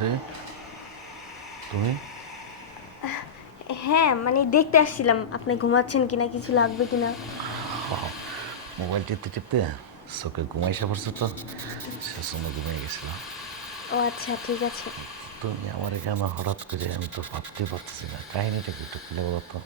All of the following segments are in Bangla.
আরে তুমি? হ্যাঁ মানে দেখতে আসছিলাম। আপনি ঘুমাচ্ছেন কিনা কিছু লাগবে কিনা? মোবাইল টিপতে টিপতে চোখে ঘুমাইসা পড়ছে তো সে সময় ঘুমিয়ে গেছিলাম। ও আচ্ছা ঠিক আছে। তুমি আমার এখানে হঠাৎ করে আমি তো ভাবতে পারতেছি না কাহিনিটা কি একটু খুলে বলো তো।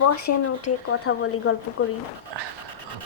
বসেন উঠে কথা বলি গল্প করি।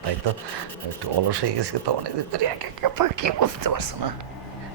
তাই তো একটু অলস হয়ে গেছে তো অনেকদিন ধরে একা একা থাকি বুঝতে পারছ না।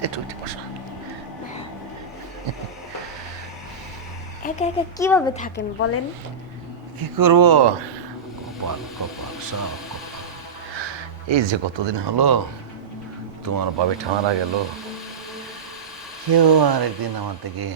একটু একটু বসো। একা একা কীভাবে থাকেন বলেন? কি করব? কপাল কপাল সব কপাল। এই যে কতদিন হলো তোমার বাবি ঠামারা গেল। কেউ আর একদিন আমার দিকে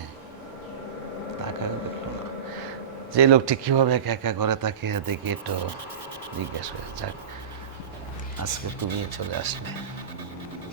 তাকা দেখল না। যে লোকটি কীভাবে একা একা করে তাকে দেখি একটু জিজ্ঞাসা হয়ে যাক আজকে তুমি চলে আসলে।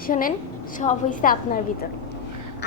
শোনেন সব হয়েছে আপনার ভিতর।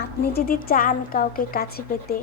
আপনি যদি চান কাউকে কাছে পেতে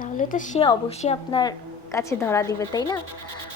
তাহলে তো সে অবশ্যই আপনার কাছে ধরা দিবে তাই না?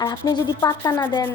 আর আপনি যদি পাত্তা না দেন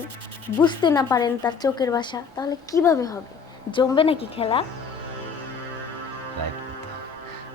বুঝতে না পারেন তার চোখের ভাষা তাহলে কীভাবে হবে? জমবে নাকি খেলা?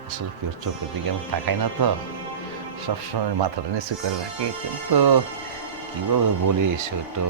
আসলে কেউ চোখের দিকে আমি তাকাই না তো? সবসময় মাথাটা নিচু করে রাখি কিন্তু কীভাবে বলি সে একটু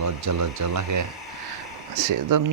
লজ্জা লজ্জা লাগে। সেজন্য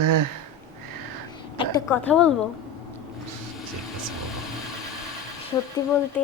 একটা কথা বলব? সত্যি বলতে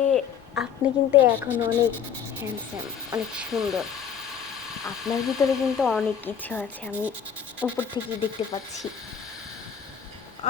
আপনি কিন্তু এখন অনেক হ্যান্ডসাম অনেক সুন্দর। আপনার ভিতরে কিন্তু অনেক কিছু আছে আমি উপর থেকে দেখতে পাচ্ছি।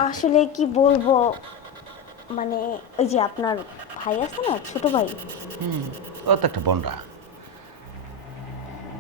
আসলে কি বলব মানে ওই যে আপনার ভাই আছে না ছোট ভাই? হুম ও তো একটা বন্ডা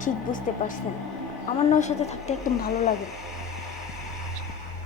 ঠিক বুঝতে পারছেন। আমার না ওর সাথে থাকতে একদম ভালো লাগে।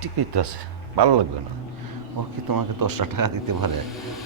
ঠিকই তো আছে ভালো লাগবে না। ও কি তোমাকে দশটা টাকা দিতে পারে?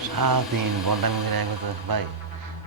সারাদিন বন্ডা মিলে ভাই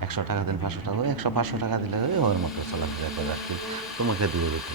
একশো টাকা দিন পাঁচশো টাকা একশো পাঁচশো টাকা দিলে ওর মতো চলাফেরা করে আর কি, তোমাকে দিয়ে দিতে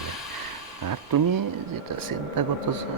আর তুমি যেটা চিন্তা করতেছো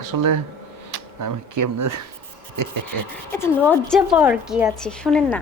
আসলে আমি কেমনে এত লজ্জা পাওয়ার কি আছে? শোনেন না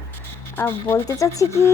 বলতে চাচ্ছি কি,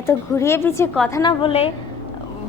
এত ঘুরিয়ে পিছিয়ে কথা না বলে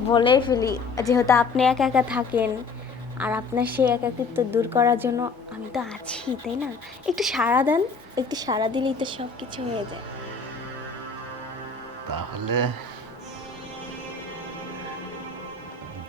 বলে ফেলি, যেহেতু আপনি একা একা থাকেন, আর আপনার সেই একাকিত্ব দূর করার জন্য আমি তো আছি তাই না? একটু সাড়া দেন একটু সাড়া দিলেই তো সব কিছু হয়ে যায়। তাহলে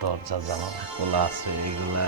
দরজা জানালা খোলা আছে এগুলা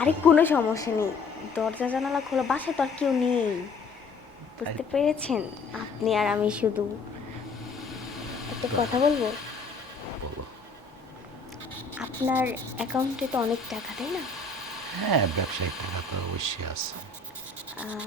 আরে কোনো সমস্যা নেই। দরজা জানালা খোলা বাসা তো আর কেউ নেই। বুঝতে পেরেছেন? আপনি আর আমি শুধু। একটা কথা বলব? আপনার অ্যাকাউন্টে তো অনেক টাকা তাই না? হ্যাঁ ব্যবসায়িক টাকা তো অবশ্যই আছে। আহ,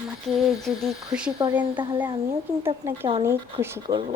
আমাকে যদি খুশি করেন তাহলে আমিও কিন্তু আপনাকে অনেক খুশি করব।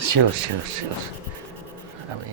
শিওর শিওর শিওর আমি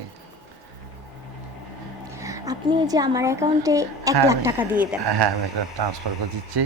আপনি ওই যে আমার অ্যাকাউন্টে এক হ্যাঁ, লাখ আমি- টাকা দিয়ে দেন। হ্যাঁ আমি একটা ট্রান্সফার করে দিচ্ছি।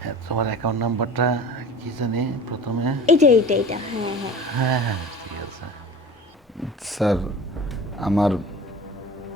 হ্যাঁ, তোমার অ্যাকাউন্ট নাম্বারটা কি জানি প্রথমে? এইটা এইটা এইটা। হ্যাঁ হ্যাঁ। হ্যাঁ হ্যাঁ ঠিক আছে। স্যার আমার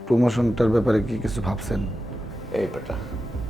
প্রমোশনটার ব্যাপারে কি কিছু ভাবছেন? এই বেটা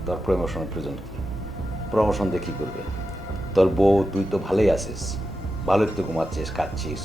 তোর প্রমোশনের প্রয়োজন কি? প্রমোশন দিয়ে কী করবে? তোর বউ তুই তো ভালোই আছিস। ভালোই তো ঘুমাচ্ছিস কাচ্ছিস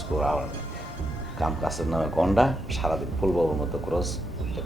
কাম কাজের নামে গন্ডা সারাদিন ফুলবাবুর মতো ক্রস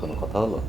কোনো কথা হলো?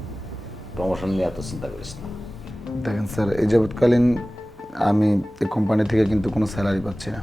প্রমোশন নিয়ে এত চিন্তা করিস না। দেখেন স্যার এই যাবৎকালীন আমি এই কোম্পানি থেকে কিন্তু কোনো স্যালারি পাচ্ছি না।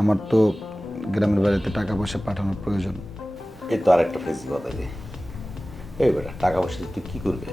আমার তো গ্রামের বাড়িতে টাকা পয়সা পাঠানোর প্রয়োজন। এই তো আরেকটা ফেসবুক বাতালি এই বেটা, টাকা পয়সা তুই কী করবে?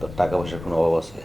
তোর টাকা পয়সার কোনো অভাব আছে?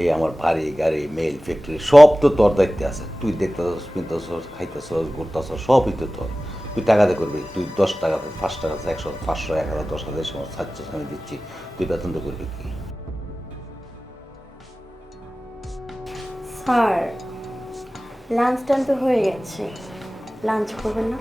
এই আমার বাড়ি, গাড়ি মেল ফ্যাক্টরি সব তো তোর দায়িত্বে আছে। তুই দেখতেছস, পিনতেছস, খাইতেছস, ঘুরতেছস, সবই তো তোর। তুই টাকাতে করবি? তুই দশ টাকাতে পাঁচ টাকাতে একশো, পাঁচশো, এক হাজার, দশ হাজার সময় সাতশো আমি দিচ্ছি। তুই বেতন তো করবি কি? স্যার লাঞ্চ টাইম তো হয়ে গেছে। লাঞ্চ করবেন না?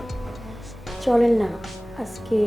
চলেন না। আজকে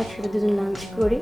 একসাথে দুজন লাঞ্চ করি।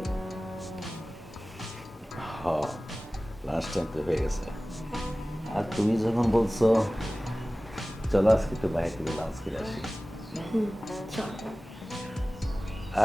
হ লাঞ্চ টাইম তো হয়ে গেছে। আর তুমি যখন বলছো চলো আজকে একটু বাইরে থেকে লাঞ্চ করে আসি।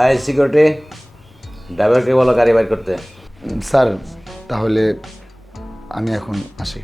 আই সিকিউরিটি ড্রাইভারকে বলো গাড়ি বাইর করতে। স্যার তাহলে আমি এখন আসি।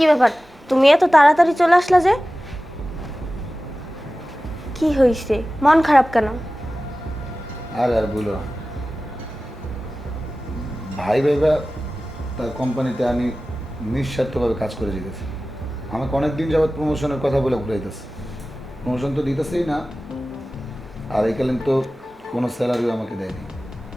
কি ব্যাপার? তুমি এত তাড়াতাড়ি চলে আসলা যে? কি হয়েছে মন খারাপ কেন? আর আর বলো। ভাই ভাইবা তার কোম্পানিতে আমি নিঃস্বার্থভাবে কাজ করে যেতেছি। আমাকে অনেক দিন যাবৎ প্রমোশনের কথা বলে ঘুরাইতেছে। প্রমোশন তো দিতেছেই না। আর এইকালীন তো কোনো স্যালারিও আমাকে দেয়নি।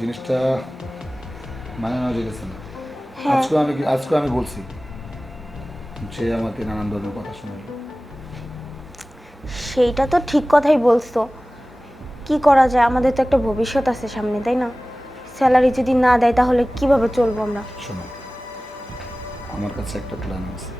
জিনিসটা মানে নেওয়া যেতেছে না। আজকে আমি আজকে আমি বলছি সে আমাকে নানান ধরনের কথা শোনালো। সেইটা তো ঠিক কথাই বলছো। কি করা যায়? আমাদের তো একটা ভবিষ্যৎ আছে সামনে তাই না? স্যালারি যদি না দেয় তাহলে কীভাবে চলবো আমরা? শোনো আমার কাছে একটা প্ল্যান আছে।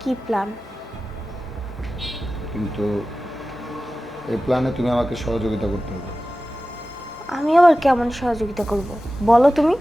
কি প্ল্যান কিন্তু এই প্ল্যানে তুমি আমাকে সহযোগিতা করতে হবে। আমি আবার কেমন সহযোগিতা করব? বলো তুমি।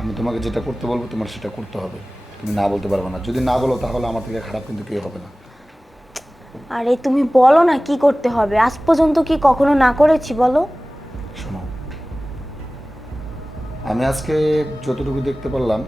আমি তোমাকে যেটা করতে বলব তোমার সেটা করতে হবে। তুমি না বলতে পারবে না। যদি না বলো তাহলে আমার থেকে খারাপ কিন্তু কেউ হবে না। আরে তুমি বলো না কি করতে হবে। আজ পর্যন্ত কি কখনো না করেছি বলো? শোনো আমি আজকে যতটুকু দেখতে পারলাম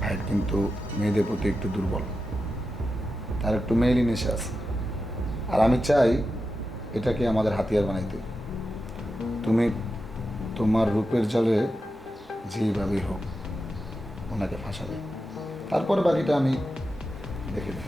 ভাই কিন্তু মেয়েদের প্রতি একটু দুর্বল। তার একটু মেয়েলি নেশা আছে। আর আমি চাই এটাকে আমাদের হাতিয়ার বানাইতে। তুমি তোমার রূপের জলে যেইভাবেই হোক ওনাকে ফাঁসাবে। তারপর বাকিটা আমি দেখে নেব।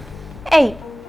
এই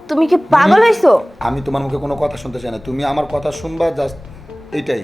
তুমি কি পাগল হয়েছো আমি তোমার মুখে কোনো কথা শুনতে চাই না। তুমি আমার কথা শুনবা জাস্ট এইটাই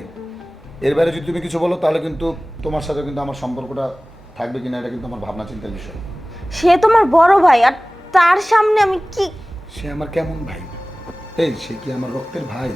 এর বাইরে যদি তুমি কিছু বলো তাহলে কিন্তু তোমার সাথে কিন্তু আমার সম্পর্কটা থাকবে কিনা এটা কিন্তু আমার ভাবনা চিন্তার বিষয়। সে তোমার বড় ভাই আর তার সামনে আমি কি সে আমার কেমন ভাই? এই সে কি আমার রক্তের ভাই?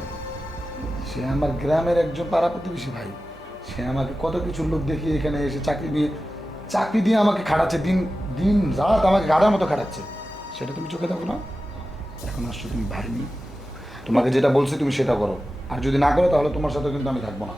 সে আমার গ্রামের একজন পাড়া প্রতিবেশী ভাই। সে আমাকে কত কিছু লোক দেখিয়ে এখানে এসে চাকরি দিয়ে চাকরি দিয়ে আমাকে খাটাচ্ছে দিন দিন রাত আমাকে গাধার মতো খাটাচ্ছে সেটা তুমি চোখে দেখো না। এখন আসছো তুমি নিয়ে। তোমাকে যেটা বলছি তুমি সেটা করো। আর যদি না করো তাহলে তোমার সাথে কিন্তু আমি থাকব না।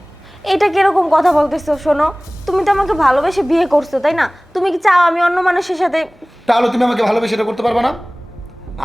এটা কীরকম কথা বলতেছো শোনো? তুমি তো আমাকে ভালোবেসে বিয়ে করছ তাই না? তুমি কি চাও আমি অন্য মানুষের সাথে তাহলে তুমি আমাকে ভালোবেসে এটা করতে পারবে না?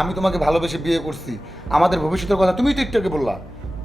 আমি তোমাকে ভালোবেসে বিয়ে করছি। আমাদের ভবিষ্যতের কথা তুমি তো একটু আগে বললা।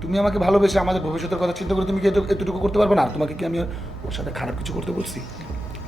তুমি আমাকে ভালোবেসে আমাদের ভবিষ্যতের কথা চিন্তা করে তুমি কি এতটুকু করতে পারবে না? আর তোমাকে কি আমি ওর সাথে খারাপ কিছু করতে বলছি?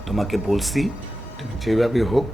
তোমাকে বলছি তুমি যেভাবে হোক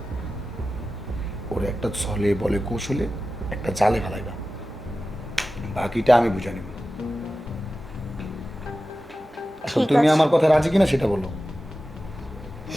ওর একটা ছলে বলে কৌশলে একটা জালে ফেলাইবা। বাকিটা আমি বুঝে নিব। ঠিক তুমি আমার কথা রাজি কিনা সেটা বলো।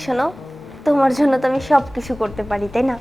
শোনো তোমার জন্য তো আমি সব কিছু করতে পারি তাই না?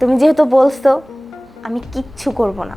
তুমি যেহেতু বলছো আমি কিচ্ছু করব না।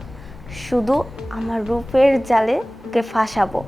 শুধু আমার রূপের জালে ওকে ফাঁসাবো।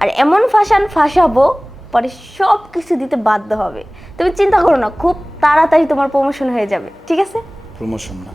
আর এমন ফাঁসান ফাঁসাবো পরে সব কিছু দিতে বাধ্য হবে। তুমি চিন্তা করো না খুব তাড়াতাড়ি তোমার প্রমোশন হয়ে যাবে ঠিক আছে? প্রমোশন না।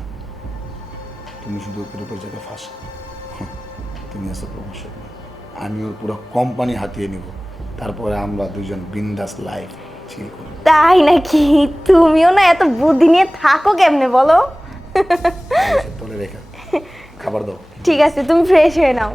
তুমি শুধু ওপর উপর জায়গায় ফাঁসা। তুমি আছো প্রমোশন আমি ওর পুরো কোম্পানি হাতিয়ে নিব। তারপরে আমরা দুজন বিন্দাস লাইফ চিল করব। তাই নাকি? তুমিও না এত বুদ্ধি নিয়ে থাকো কেমনে বলো? তলে রেখে খাবার দাও। ঠিক আছে তুমি ফ্রেশ হয়ে নাও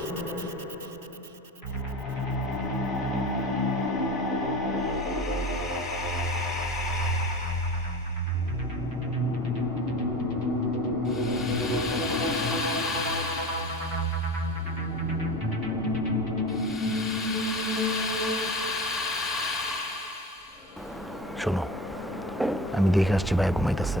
দেখে আসছি ভাইয়া ঘুমাইতেছে।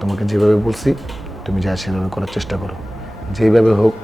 তোমাকে যেভাবে বলছি তুমি যা সেভাবে করার চেষ্টা করো। যেভাবে হোক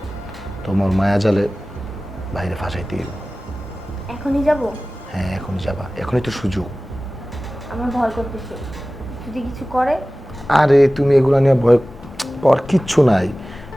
তোমার মায়া জালে বাইরে ফাঁসাইতে। এখনই যাব? হ্যাঁ এখন যাবা। এখনই তো সুযোগ। আমার ভয় করতেছে। যদি কিছু করে? আরে তুমি এগুলো নিয়ে ভয় পর কিচ্ছু নাই।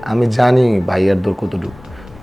আমি জানি ভাইয়ার দর কতটুক।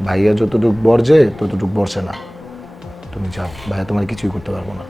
ভাইয়া যতটুক বর্জে ততটুক বর্ষে না। তুমি যাও। ভাইয়া তোমার কিছুই করতে পারব না।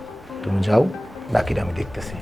তুমি যাও বাকিটা আমি দেখতেছি।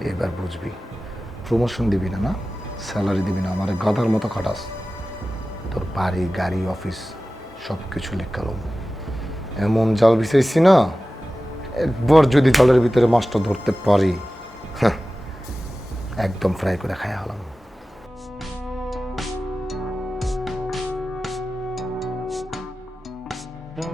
এবার বুঝবি। প্রমোশন দিবি না না? স্যালারি দিবি না। আমার গাদার মতো খাটাস। তোর বাড়ি গাড়ি অফিস সব কিছু লেখালো এমন জাল বিছাইছি না একবার যদি জলের ভিতরে মাছটা ধরতে পারি হ্যাঁ, একদম ফ্রাই করে খাই হলাম।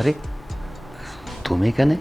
আরে তুমি এখানে?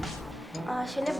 আসলে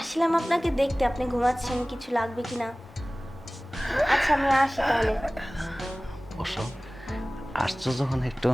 আসলাম আপনাকে দেখতে। আপনি ঘুমাচ্ছেন কিছু লাগবে কি না আচ্ছা আমি আসি তাহলে। বসো। আসছো যখন একটু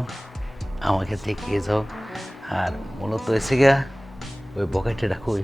আমাকে দেখিয়ে যাও। আর মূলত এসে গা ওই বকাইটে ডাকুই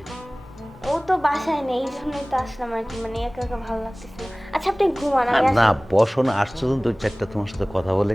ও তো বাসায় নেই এই জন্যই তো আসলাম আর কি। মানে একা একা ভালো লাগতেছিল আচ্ছা আপনি ঘুমান না আসি। বসো না আসছো তো দুই চারটা তোমার সাথে কথা বলে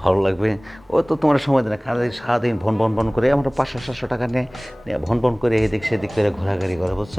ভালো লাগবে। ও তো তোমার সময় দেয় না কাজে সারাদিন ভন ভন ভন করে আমরা পাঁচশো সাতশো টাকা নিয়ে ভন ভন করে এদিক সেদিক করে ঘোরাঘুরি করে বুঝছ?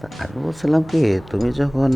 তা আমি বলছিলাম কি তুমি যখন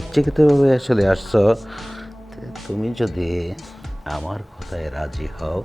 ইচ্ছাকৃতভাবে আসলে আসছো তুমি যদি আমার কথায় রাজি হও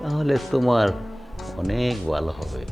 তাহলে তোমার অনেক ভালো হবে।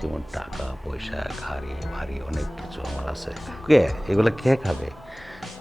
যেমন টাকা পয়সা ঘাড়ি ভারী অনেক কিছু আমার আছে। কে এগুলো কে খাবে?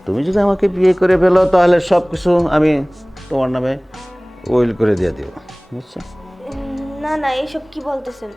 তুমি যদি আমাকে বিয়ে করে ফেলো তাহলে সব কিছু আমি তোমার নামে উইল করে দিয়ে দেবো। বুঝছ? না না এইসব কি বলতেছেন?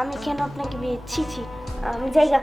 আমি কেন আপনাকে বিয়ে ছি ছি আমি জায়গা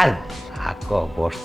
আর হাক বর্ষ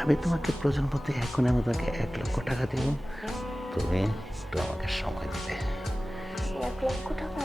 আমি তোমাকে প্রয়োজন মতো এখন আমি তোমাকে এক লক্ষ টাকা দেব। তুমি একটু আমাকে সময় দিতে। এক লক্ষ টাকা?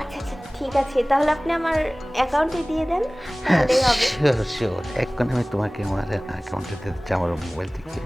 আচ্ছা আচ্ছা ঠিক আছে। তাহলে আপনি আমার অ্যাকাউন্টে দিয়ে দেন তাহলেই হবে। শিওর শিওর এখন আমি তোমাকে আমার অ্যাকাউন্টে দিতে চাই আমার মোবাইল থেকে।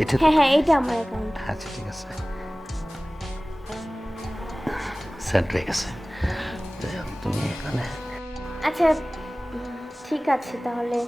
এটা হ্যাঁ হ্যাঁ এইটা আমার অ্যাকাউন্ট আচ্ছা ঠিক আছে। সেন্ট হয়ে গেছে। তুমি এখানে আচ্ছা ঠিক আছে তাহলে।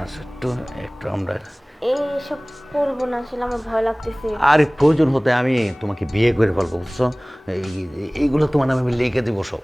আচ্ছা একটু একটু আমরা এইসব করব না আসলে আমার ভয় লাগতেছে। আর প্রয়োজন হতে আমি তোমাকে বিয়ে করে ফেলব বুঝছ? এই- এইগুলো তোমার নামে আমি লিখে দেবো সব।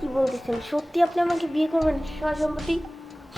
কি বলতেছেন? সত্যি আপনি আমাকে বিয়ে করবেন? সম্পত্তি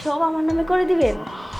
সব আমার নামে করে দিবেন?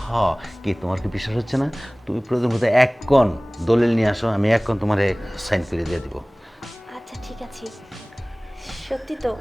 হ কি তোমার কি বিশ্বাস হচ্ছে না? তুমি প্রয়োজন হতে এক কন দলিল নিয়ে আসো আমি এক কন তোমারে সাইন করে দিয়ে দিব। আচ্ছা ঠিক আছে। সত্যি তো?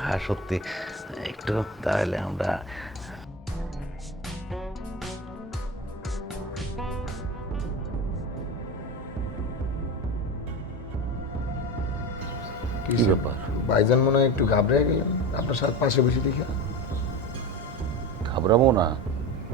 হ্যাঁ সত্যি। একটু তাহলে আমরা কি ব্যাপার? ভাইজান মনে হয় একটু ঘাবড়ে গেলেন। আপনার সাথে পাশে বসে দেখে। ঘাবড়াবো না।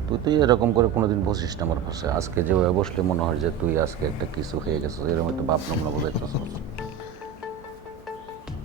তুই তুই এরকম করে কোনোদিন বসিস না আমার পাশে। আজকে যেভাবে বসলে মনে হয় যে তুই আজকে একটা কিছু হয়ে গেছিস। এরকম একটা বাপ নামনা বোঝাইছিস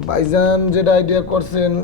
ভাইজান যেটা আইডিয়া করছেন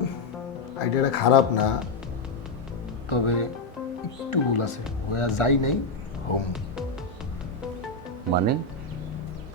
আইডিয়াটা খারাপ না। তবে একটু ভুল আছে। হইয়া যাই নাই হোম। মানে?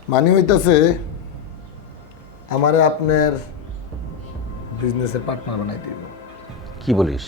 মানে হইতাছে আমারে আপনার বিজনেসের পার্টনার বানাই দিব কি বলিস?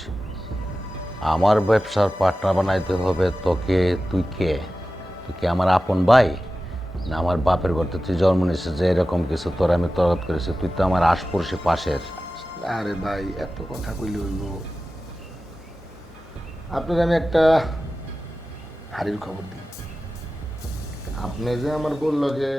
আমার ব্যবসার পার্টনার বানাইতে হবে তোকে তুই কে? তুই কি আমার আপন ভাই? না আমার বাপের ঘরতে তুই জন্ম নিয়েছিস যে এরকম কিছু তোর আমি তরত করেছি তুই তো আমার আশপড়শি পাশের। আরে ভাই এত কথা কইলে হইব। আপনার আমি একটা হাড়ির খবর দিই। আপনি যে আমার গোল লগে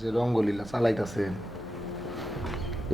যে রঙ্গলীলা চালাইতেছেন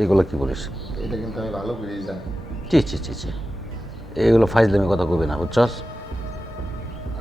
এগুলো কি বলিস? এটা কিন্তু আমি ভালো করেই জানি। চি চি চি চি এগুলো ফাইজলামি কথা কবি না বুঝছস?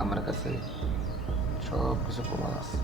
আমার কাছে সব কিছু প্রমাণ আছে।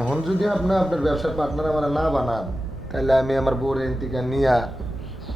এখন যদি আপনি আপনার ব্যবসার পার্টনার আমার না বানান তাহলে আমি আমার বউর এনতিকা নিয়া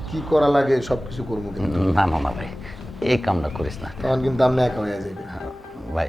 কি করা লাগে সব কিছু করব কিন্তু। না না না ভাই এই কামটা করিস না। তখন কিন্তু আপনি একা হয়ে যাবেন ভাই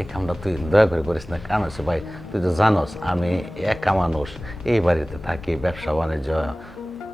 এই কামটা তুই দয়া করে করিস না, কারণ হচ্ছে ভাই, তুই তো জানোস আমি একা মানুষ, এই বাড়িতে থাকি, ব্যবসা বাণিজ্য।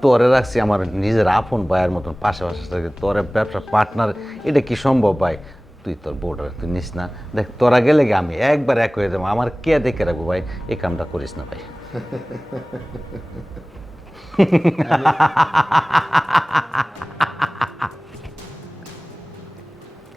তোরে রাখছি আমার নিজের আপন ভাইয়ের মতন পাশে পাশে থাকি, তোরে ব্যবসা পার্টনার এটা কি সম্ভব ভাই? তুই তোর বোর্ডার তুই নিস না। দেখ, তোরা গেলে কি আমি একবার এক হয়ে যাব, আমার কে দেখে রাখব ভাই? এই কামটা করিস না ভাই।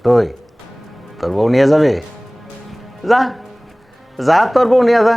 তুই, তোর বউ নিয়ে যাবে? যা। যা তোর বউ নিয়ে যা।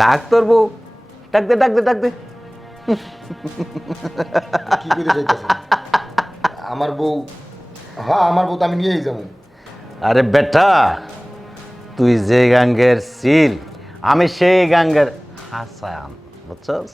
ডাক তোর বউ। ডাক দে ডাক দে ডাক দে। কি করে যাইতেছেন আমার বউ হ্যাঁ আমার বউ তো আমি নিয়েই যাব। আরে বেটা তুই যে গাঙ্গের সিল আমি সেই গাঙ্গের হাসান বুঝছস?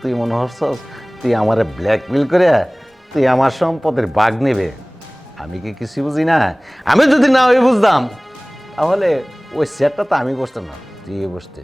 তুই মনে হচ্ছস তুই আমার ব্ল্যাকমেল করে তুই আমার সম্পদের বাঘ নেবে? আমি কি কিছু বুঝি না? আমি যদি না ওই বুঝতাম। তাহলে ওই সেটটা তো আমি বসতাম না। তুই বসতে।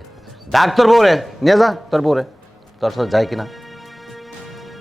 ডাক তোর বউরে নিয়ে যা তোর বউরে। তোর সাথে যাই কিনা?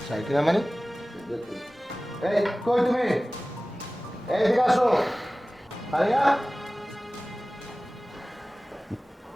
সাইকেল মানে? এই কই তুমি? এই দিকে আসো। আরিয়া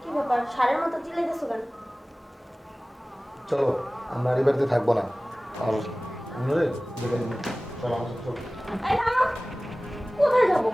কি ব্যাপার? সারের মতো চিল্লাইতেছো কেন? চলো আমরা আর বাড়িতে থাকব না। আর চলো আমার চলো। এই থামো। কোথায় যাব?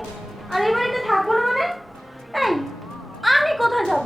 আর এই বাড়িতে থাকব না মানে? এই আমি কোথায় যাব?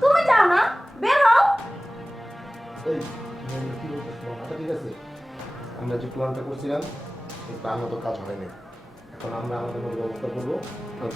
তুমি যাও না বের হও। এই কি বলতেছো? ঠিক আছে। আমরা যে প্ল্যানটা করছিলাম সেই প্ল্যান মতো কাজ হয়নি এখন আমরা আমাদের মতো ব্যবস্থা করব।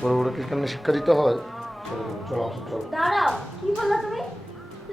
পরবর্তী কেমন শিক্ষা দিতে হয়। চলো চলো। দাঁড়াও কি বললা তুমি?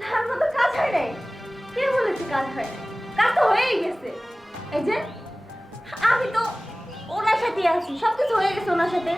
লাল মতো কাজ হয় নাই। কে বলেছে কাজ হয় নাই? কাজ তো হয়েই গেছে। এই যে আমি তো ওনার সাথে আছি সব কিছু হয়ে গেছে ওনার সাথে।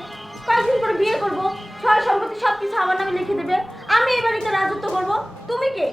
কয়েকদিন পরে বিয়ে করব। সয় সম্পত্তি সব কিছু আমার নামে লিখে দেবে। আমি এই বাড়িতে রাজত্ব করব। তুমি কে?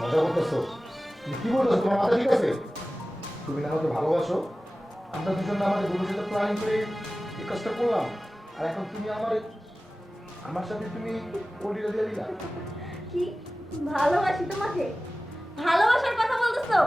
মজা করতেছো। কি বলতেছো? তোমার মাথা ঠিক আছে? তুমি না আমাকে ভালোবাসো? আমরা দুজন আমাদের ভবিষ্যতে প্ল্যানিং করে এই কাজটা করলাম। আর এখন তুমি আমার আমার সাথে তুমি ওলিটা দিয়ে দিলা। কি ভালোবাসি তোমাকে? ভালোবাসার কথা বলতেছো?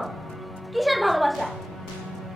কিসের ভালোবাসা?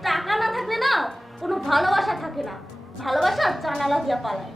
টাকা না থাকলে না কোনো ভালোবাসা থাকে না। ভালোবাসা জানালা দিয়া পালায়।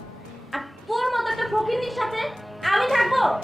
আর তোর মতো একটা ফকিন্নির সাথে আমি থাকব?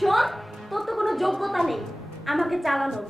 শোন, তোর তো কোনো যোগ্যতা নেই। আমাকে চালানোর।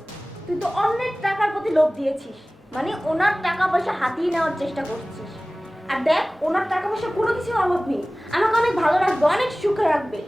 তুই তো অনেক টাকার প্রতি লোভ দিয়েছিস। মানে ওনার টাকা পয়সা হাতিয়ে নেওয়ার চেষ্টা করছিস। আর দেখ, ওনার টাকা পয়সা কোনো কিছু অভাব নেই। আমাকে অনেক ভালো রাখবে, অনেক সুখে রাখবে।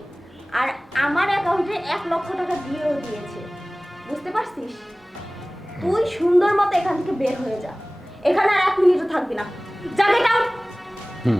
আর আমার অ্যাকাউন্টে এক লক্ষ টাকা দিয়েও দিয়েছে। বুঝতে পারছিস? তুই সুন্দর মতো এখান থেকে বের হয়ে যা। এখানে আর এক মিনিটও থাকবি না। যা গেট আউট হুম,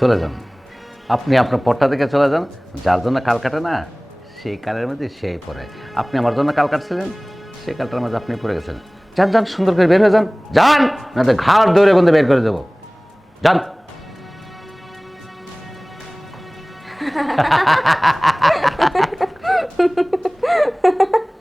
চলে যান। আপনি আপনার পটটা থেকে চলে যান। যার জন্য কাল কাটে না, সেই কালের মধ্যে সেই পরে আপনি আমার জন্য কাল কাটছিলেন, সেই কালটার মধ্যে আপনি পড়ে গেছেন। যান যান, সুন্দর করে বের হয়ে যান। যান না তো ঘাড় দৌড়ে বন্ধে বের করে দেবো। যান।